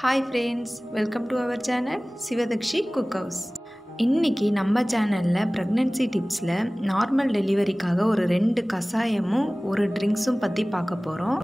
Hi friends welcome to our channel Sivadakshi cook house இன்றைக்கி நம்ம சேனலில் ப்ரெக்னென்சி டிப்ஸில் நார்மல் டெலிவரிக்காக ஒரு ரெண்டு கஷாயமும் ஒரு ட்ரிங்க்ஸும் பற்றி பார்க்க போகிறோம்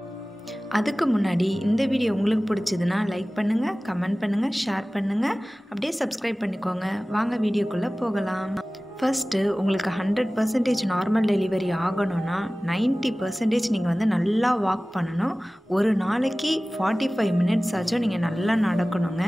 அதுக்கு முன்னாடி இந்த வீடியோ உங்களுக்கு பிடிச்சதுன்னா லைக் பண்ணுங்கள் கமெண்ட் பண்ணுங்கள் ஷேர் பண்ணுங்கள் அப்படியே சப்ஸ்கிரைப் பண்ணிக்கோங்க. வாங்க வீடியோக்குள்ளே போகலாம். ஃபஸ்ட்டு உங்களுக்கு ஹண்ட்ரட் பர்சன்டேஜ் நார்மல் டெலிவரி ஆகணும்னா நைன்ட்டி பர்சன்டேஜ் நீங்கள் வந்து நல்லா வாக் பண்ணணும். ஒரு நாளைக்கு ஃபார்ட்டி ஃபைவ் மினிட்ஸ் ஆச்சும் நீங்கள் நல்லா நடக்கணுங்க.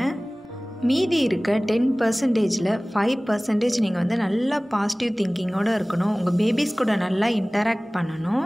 மீதி இருக்க டென் பர்சன்டேஜில் ஃபைவ் பர்சன்டேஜ் நீங்கள் வந்து நல்லா பாசிட்டிவ் திங்கிங்கோடு இருக்கணும். உங்கள் பேபிஸ் கூட நல்லா இன்டராக்ட் பண்ணணும்.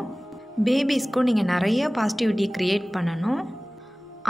பேபிஸ்க்கும் நீங்கள் நிறைய பாசிட்டிவிட்டி க்ரியேட் பண்ணணும்.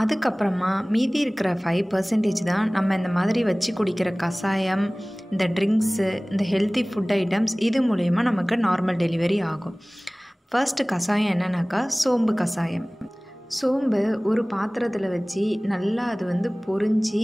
அதுக்கப்புறமா மீதி இருக்கிற ஃபைவ் பர்சன்டேஜ் தான் நம்ம இந்த மாதிரி வச்சு குடிக்கிற கஷாயம் இந்த ட்ரிங்க்ஸு இந்த ஹெல்த்தி ஃபுட் ஐட்டம்ஸ் இது மூலயமா நமக்கு நார்மல் டெலிவரி ஆகும். ஃபர்ஸ்ட்டு கஷாயம் என்னன்னாக்கா சோம்பு கஷாயம். சோம்பு ஒரு பாத்திரத்தில் வச்சு நல்லா அது வந்து பொரிஞ்சு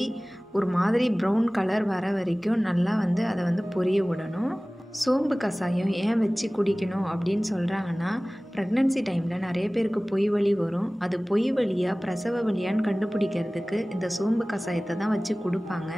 ஒரு மாதிரி ப்ரௌன் கலர் வர வரைக்கும் நல்லா வந்து அதை வந்து பொரிய விடணும். சோம்பு கஷாயம் ஏன் வச்சு குடிக்கணும் அப்படின்னு சொல்கிறாங்கன்னா ப்ரெக்னென்சி டைமில் நிறைய பேருக்கு பொய் வலி வரும். அது பொய் வலியாக பிரசவ வலியான்னு கண்டுபிடிக்கிறதுக்கு இந்த சோம்பு கஷாயத்தை தான் வச்சு கொடுப்பாங்க.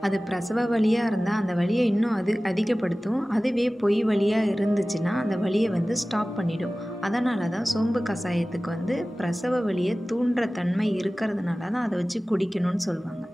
அது பிரசவ வலியாக இருந்தால் அந்த வலியை இன்னும் அது அதிகப்படுத்தும். அதுவே பொய் வலியாக இருந்துச்சுன்னா அந்த வலியை வந்து ஸ்டாப் பண்ணிடும். அதனால தான் சோம்பு கஷாயத்துக்கு வந்து பிரசவ வழியை தூண்டுற தன்மை இருக்கிறதுனால தான் அதை வச்சு குடிக்கணும்னு சொல்லுவாங்க.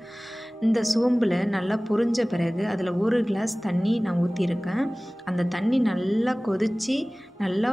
இந்த சோம்பில் நல்லா பொரிஞ்ச பிறகு அதில் ஒரு கிளாஸ் தண்ணி நான் ஊற்றிருக்கேன் அந்த தண்ணி நல்லா கொதித்து நல்லா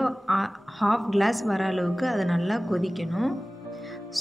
ஹாஃப் கிளாஸ் வர அளவுக்கு அதை நல்லா கொதிக்கணும்.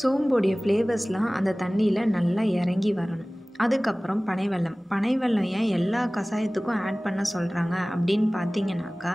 சோம்போடைய ஃப்ளேவர்ஸ்லாம் அந்த தண்ணியில் நல்லா இறங்கி வரணும். அதுக்கப்புறம் பனைவெல்லம். பனைவெல்லம் ஏன் எல்லா கஷாயத்துக்கும் ஆட் பண்ண சொல்கிறாங்க அப்படின்னு பார்த்தீங்கன்னாக்கா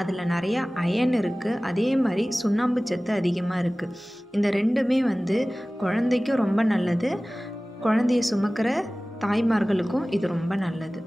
அதில் நிறையா அயன் இருக்குது அதே மாதிரி சுண்ணாம்பு சத்து அதிகமாக இருக்குது இந்த ரெண்டுமே வந்து குழந்தைக்கும் ரொம்ப நல்லது. குழந்தைய சுமக்கிற தாய்மார்களுக்கும் இது ரொம்ப நல்லது.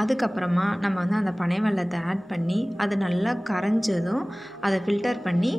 அதுக்கப்புறமா நம்ம வந்து அந்த பனை வெள்ளத்தை ஆட் பண்ணி அது நல்லா கரைஞ்சதும் அதை ஃபில்டர் பண்ணி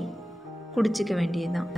குடிச்சிக்க வேண்டியது தான்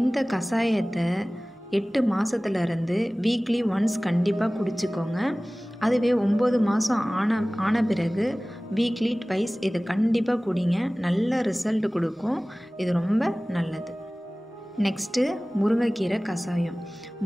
இந்த கஷாயத்தை எட்டு மாதத்துலேருந்து வீக்லி ஒன்ஸ் கண்டிப்பாக குடிச்சிக்கோங்க. அதுவே ஒம்பது மாதம் ஆன ஆன பிறகு வீக்லி ட்வைஸ் இதை கண்டிப்பாக குடிங்க. நல்ல ரிசல்ட் கொடுக்கும். இது ரொம்ப நல்லது. நெக்ஸ்ட்டு முருங்கைக்கீரை கஷாயம்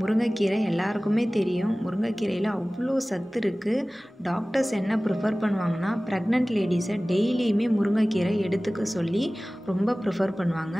முருங்கைக்கீரை எல்லாருக்குமே தெரியும். முருங்கைக்கீரையில் அவ்வளோ சத்து இருக்குது டாக்டர்ஸ் என்ன ப்ரிஃபர் பண்ணுவாங்கன்னா ப்ரெக்னென்ட் லேடிஸை டெய்லியுமே முருங்கைக்கீரை எடுத்துக்க சொல்லி ரொம்ப ப்ரிஃபர் பண்ணுவாங்க.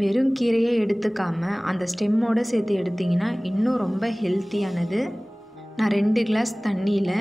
வெறும் கீரையை எடுத்துக்காமல் அந்த ஸ்டெம்மோடு சேர்த்து எடுத்திங்கன்னா இன்னும் ரொம்ப ஹெல்த்தியானது நான் ரெண்டு கிளாஸ் தண்ணியில்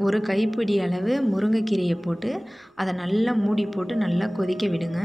ஒரு கைப்பிடி அளவு முருங்கைக்கீரையை போட்டு அதை நல்லா மூடி போட்டு நல்லா கொதிக்க விடுங்க.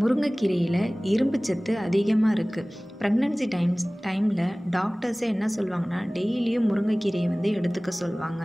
முருங்கைக்கீரையில் இரும்பு சத்து அதிகமாக இருக்குது ப்ரெக்னன்சி டைம்ஸ் டைமில் டாக்டர்ஸே என்ன சொல்லுவாங்கன்னா டெய்லியும் முருங்கைக்கீரையை வந்து எடுத்துக்க சொல்லுவாங்க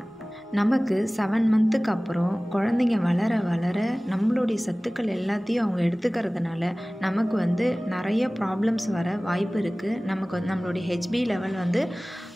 நமக்கு செவன் மந்த்துக்கு அப்புறம் குழந்தைங்க வளர வளர நம்மளுடைய சத்துக்கள் எல்லாத்தையும் அவங்க எடுத்துக்கிறதுனால நமக்கு வந்து நிறைய ப்ராப்ளம்ஸ் வர வாய்ப்பு இருக்குது நமக்கு வந்து நம்மளுடைய ஹெச்பி லெவல் வந்து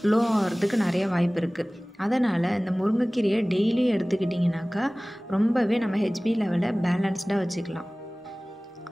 லோ ஆகிறதுக்கு நிறைய வாய்ப்பு இருக்குது அதனால் இந்த முருங்கைக்கீரையை டெய்லியும் எடுத்துக்கிட்டிங்கனாக்கா ரொம்பவே நம்ம ஹெச்பி லெவலை பேலன்ஸ்டாக வச்சுக்கலாம்.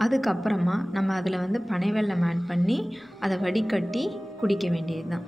அதுக்கப்புறமா நம்ம அதில் வந்து பனை வெள்ளம் ஆட் பண்ணி அதை வடிகட்டி குடிக்க வேண்டியது தான்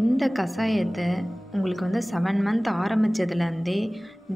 இந்த கஷாயத்தை உங்களுக்கு வந்து செவன் மந்த் ஆரம்பித்ததுலேருந்தே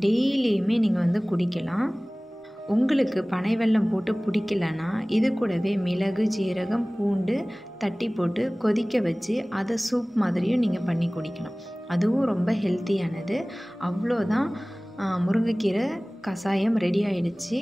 டெய்லியுமே நீங்கள் வந்து குடிக்கலாம். உங்களுக்கு பனை வெல்லம் போட்டு பிடிக்கலன்னா இது கூடவே மிளகு ஜீரகம் பூண்டு தட்டி போட்டு கொதிக்க வச்சு அதை சூப் மாதிரியும் நீங்கள் பண்ணி குடிக்கலாம். அதுவும் ரொம்ப ஹெல்த்தியானது அவ்வளோதான் முருங்கைக்கீரை கஷாயம் ரெடி ஆயிடுச்சு.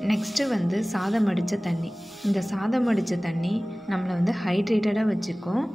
நெக்ஸ்ட்டு வந்து சாதம் அடித்த தண்ணி. இந்த சாதம் அடித்த தண்ணி நம்மளை வந்து ஹைட்ரேட்டடாக வச்சுக்கும்.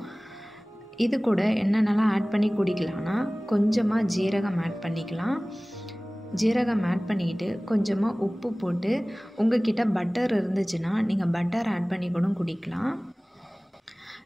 இது கூட என்னென்னலாம் ஆட் பண்ணி குடிக்கலாம்னா கொஞ்சமாக ஜீரகம் ஆட் பண்ணிக்கலாம். ஜீரகம் ஆட் பண்ணிக்கிட்டு கொஞ்சமாக உப்பு போட்டு உங்ககிட்ட பட்டர் இருந்துச்சுன்னா நீங்கள் பட்டர் ஆட் பண்ணி கூட குடிக்கலாம்.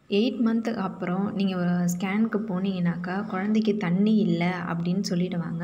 எயிட் மந்த்துக்கு அப்புறம் நீங்கள் ஸ்கேனுக்கு போனீங்கனாக்கா குழந்தைக்கு தண்ணி இல்லை அப்படின்னு சொல்லிடுவாங்க.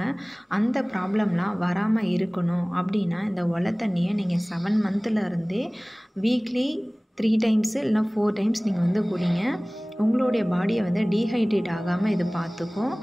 அந்த ப்ராப்ளம்லாம் வராமல் இருக்கணும் அப்படின்னா இந்த ஒலை தண்ணியை நீங்கள் செவன் மந்த்துலேருந்தே வீக்லி த்ரீ டைம்ஸு இல்லைனா ஃபோர் டைம்ஸ் நீங்கள் வந்து குடிங்க. உங்களுடைய பாடியை வந்து டீஹைட்ரேட் ஆகாமல் இது பார்த்துக்கும்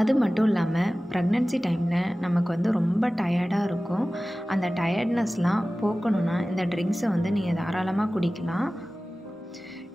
அது மட்டும் இல்லாமல் ப்ரெக்னென்சி டைமில் நமக்கு வந்து ரொம்ப டயர்டாக இருக்கும். அந்த டயர்ட்னஸ்லாம் போக்கணுன்னா இந்த ட்ரிங்க்ஸை வந்து நீங்கள் தாராளமாக குடிக்கலாம்.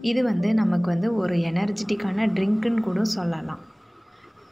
இது வந்து நமக்கு வந்து ஒரு எனர்ஜெட்டிக்கான ட்ரிங்க்குன்னு கூட சொல்லலாம்.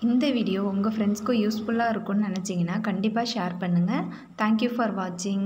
இந்த வீடியோ உங்கள் ஃப்ரெண்ட்ஸ்க்கும் யூஸ்ஃபுல்லாக இருக்கும்னு நினச்சிங்கன்னா கண்டிப்பாக ஷேர் பண்ணுங்கள் தேங்க்யூ ஃபார் வாட்சிங்